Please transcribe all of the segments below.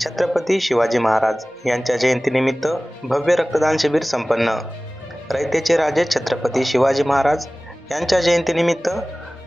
छत्रपती शिवाजी महाराज यांच्या जयंतीनिमित्त भव्य रक्तदान शिबिर संपन्न. रयतेचे राजे छत्रपती शिवाजी महाराज यांच्या जयंतीनिमित्त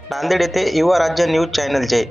नांदेड येथे युवा राज्य न्यूज चॅनलचे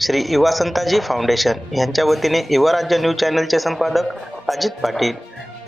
श्री युवा संताजी फाउंडेशन यांच्या वतीने युवा राज्य न्यूज चॅनलचे संपादक अजित पाटील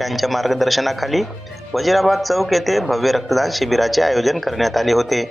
यांच्या मार्गदर्शनाखाली वजिराबाद चौक येथे भव्य रक्तदान शिबिराचे आयोजन करण्यात आले होते.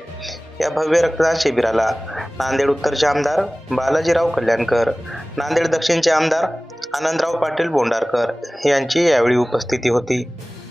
या भव्य रक्तदान शिबिराला नांदेड उत्तरचे आमदार बालाजीराव कल्याणकर नांदेड दक्षिणचे आमदार आनंदराव पाटील बोंडारकर यांची यावेळी उपस्थिती होती.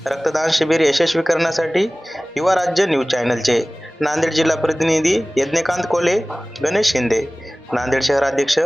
रक्तदान शिबिर यशस्वी करण्यासाठी युवा राज्य न्यूज चॅनलचे नांदेड जिल्हा प्रतिनिधी यज्ञकांत कोले गणेश शिंदे नांदेड शहराध्यक्ष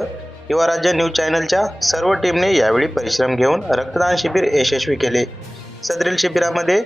युवा राज्य न्यूज चॅनलच्या सर्व टीमने यावेळी परिश्रम घेऊन रक्तदान शिबिर यशस्वी केले. सदरील शिबिरामध्ये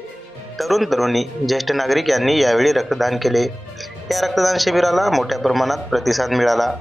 तरुण तरुणी ज्येष्ठ नागरिक यांनी यावेळी रक्तदान केले. या रक्तदान शिबिराला मोठ्या प्रमाणात प्रतिसाद मिळाला.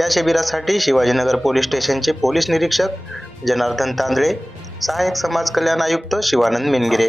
या शिबिरासाठी शिवाजीनगर पोलीस स्टेशनचे पोलीस निरीक्षक जनार्दन तांदळे सहाय्यक समाज कल्याण आयुक्त शिवानंद मिनगिरे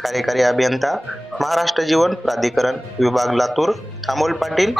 कार्यकारी अभियंता महाराष्ट्र जीवन प्राधिकरण विभाग लातूर अमोल पाटील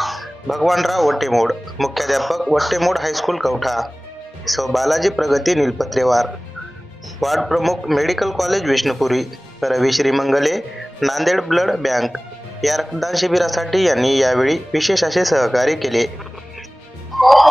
भगवानराव वट्टेमोड मुख्याध्यापक वट्टेमोड हायस्कूल कवठा सौ बालाजी प्रगती निलपत्रेवार वार्ड प्रमुख medical college Vishnupuri Ravi Shrimangale Nanded blood bank या रक्तदान शिबिरासाठी यांनी यावेळी विशेष असे सहकार्य केले.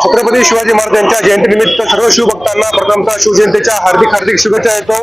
छत्रपती शिवाजी महाराज यांच्या जयंतीनिमित्त सर्व शिवभक्तांना प्रथमतः शिवजयंतीच्या हार्दिक हार्दिक शुभेच्छा येतो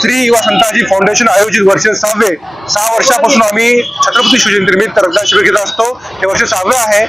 श्री युवा संताजी फाउंडेशन आयोजित वर्ष सहावे सहा वर्षापासून आम्ही छत्रपती शिवजयंतीनिमित्त रक्तदान शिबिर घेत असतो. हे वर्ष सहावे आहे.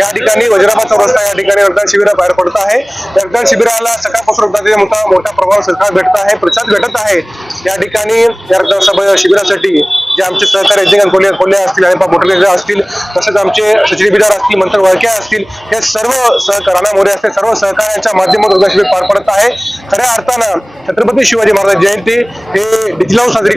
या ठिकाणी वज्राबाद चौरस्ता या ठिकाणी रक्तदान शिबिर बाहेर पडत आहे. या रक्तदान शिबिराला सकाळपासून रक्तदानाचा मोठा मोठा प्रभाव सरकार भेटत आहे प्रसाद भेटत आहे. या ठिकाणी या रक्तदान शिबिरासाठी जे आमचे सहकारी रजनीकांत कोल्हे कोल्हे असतील आणि बोटलेकर असतील तसेच आमचे सचिन बिदार असतील मंत्र वळके असतील हे सर्व सहकार राणा मोरे असतील सर्व सहकार्यांच्या माध्यमातून रक्तदान शिबिर पार पडत आहे. खऱ्या अर्थानं छत्रपती शिवाजी महाराज जयंती हे डिजिटल साजरी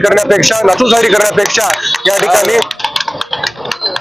करण्यापेक्षा नाचून साजरी करण्यापेक्षा या ठिकाणी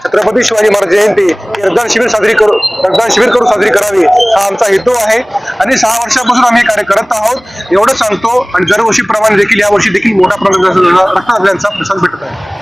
छत्रपती शिवाजी महाराज जयंती रक्तदान शिबिर साजरी करू रक्तदान शिबिर करून साजरी करावी. हा आमचा हेतू आहे. आणि सहा वर्षापासून आम्ही कार्य करत आहोत. एवढं सांगतो आणि दरवर्षीप्रमाणे देखील या वर्षी देखील मोठ्या प्रमाणात रक्तदानाचा प्रसाद भेटत आहे.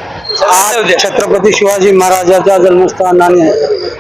आज छत्रपती शिवाजी महाराजाच्या जन्मस्थानाने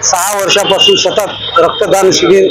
सहा वर्षापासून सतत रक्तदान शिबिर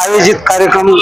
आयोजित कार्यक्रम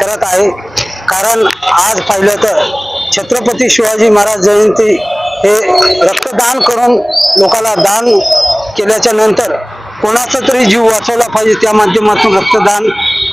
करत आहे. कारण आज पाहिलं तर छत्रपती शिवाजी महाराज जयंती हे रक्तदान करून लोकाला दान केल्याच्यानंतर कोणाचा तरी जीव वाचवला पाहिजे त्या माध्यमातून रक्तदान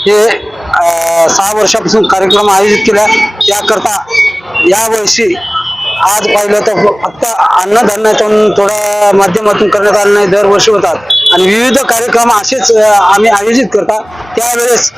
हे सहा वर्षापासून कार्यक्रम आयोजित केला. त्याकरता यावर्षी आज पाहिलं तर फक्त अन्नधान्यातून थोड्या माध्यमातून करण्यात आलं नाही दरवर्षी होतात. आणि विविध कार्यक्रम असेच आम्ही आयोजित करता. त्यावेळेस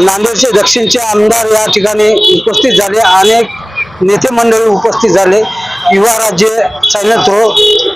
नांदेडचे दक्षिणचे आमदार या ठिकाणी उपस्थित झाले. अनेक नेते मंडळी उपस्थित झाले. युवा राज्य चॅनल थ्रो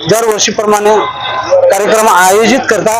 दरवर्षीप्रमाणे कार्यक्रम आयोजित करता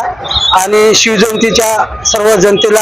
आणि शिवजयंतीच्या सर्व जनतेला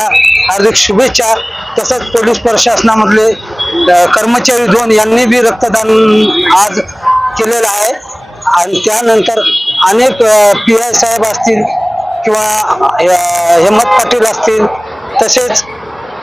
हार्दिक शुभेच्छा. तसंच पोलीस प्रशासनामधले कर्मचारी दोन यांनी बी रक्तदान आज केलेलं आहे. आणि त्यानंतर अनेक पी आय साहेब असतील किंवा हेमत हेमंत पाटील असतील तसेच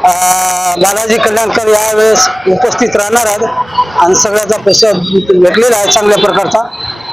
बालाजी कल्याणकर यावेळेस उपस्थित राहणार आहेत आणि सगळ्याचा पैसा भेटलेला आहे चांगल्या प्रकारचा.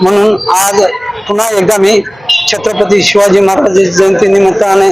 म्हणून आज पुन्हा एकदा मी छत्रपती शिवाजी महाराज जयंती निमित्ताने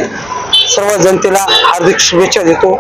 सर्व जनतेला हार्दिक शुभेच्छा देतो.